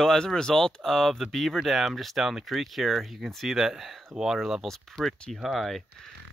So as a result of the beaver dam just down the creek here, you can see that the water level's pretty high.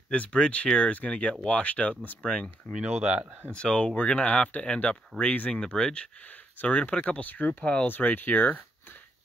This bridge here is gonna get washed out in the spring, and we know that. And so we're gonna have to end up raising the bridge. So we're gonna put a couple screw piles right here,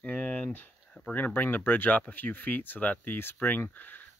and we're gonna bring the bridge up a few feet so that the spring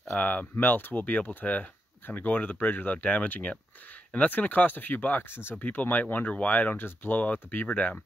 uh, melt will be able to kind of go into the bridge without damaging it. And that's gonna cost a few bucks, and so people might wonder why I don't just blow out the beaver dam.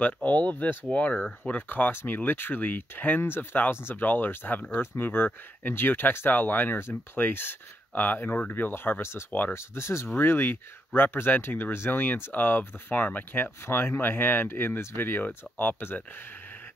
But all of this water would have cost me literally tens of thousands of dollars to have an earth mover and geotextile liners in place uh, in order to be able to harvest this water. So this is really representing the resilience of the farm. I can't find my hand in this video, it's opposite.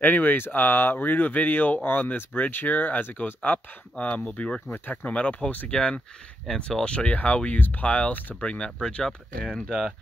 Anyways, uh, we're gonna do a video on this bridge here as it goes up. Um, we'll be working with Techno Metal Post again. And so I'll show you how we use piles to bring that bridge up. And uh,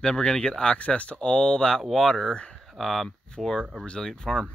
then we're gonna get access to all that water um, for a resilient farm.